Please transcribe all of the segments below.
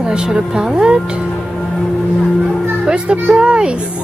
eyeshadow palette. Where's the price?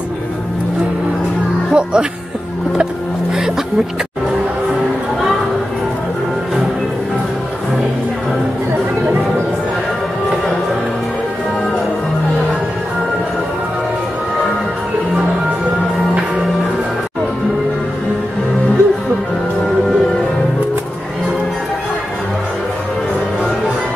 Oh, I'm recording.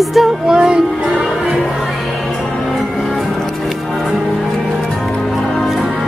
Is that one?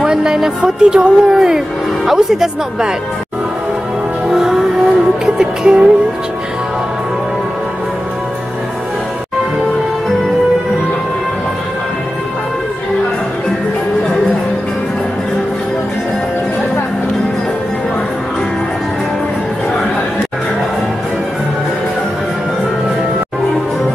One nine and forty dollar. I would say that's not bad. Wow, look at the carriage.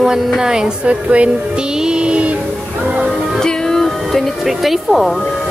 119 so 20 to 23 24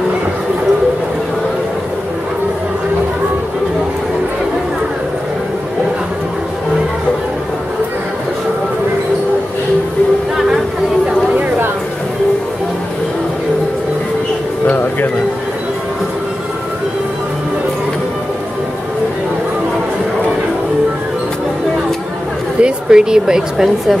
pretty but expensive.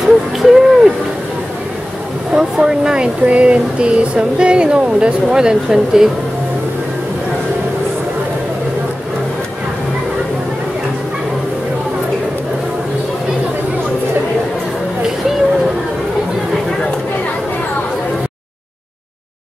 So cute. 149, 20 something. No, that's more than 20.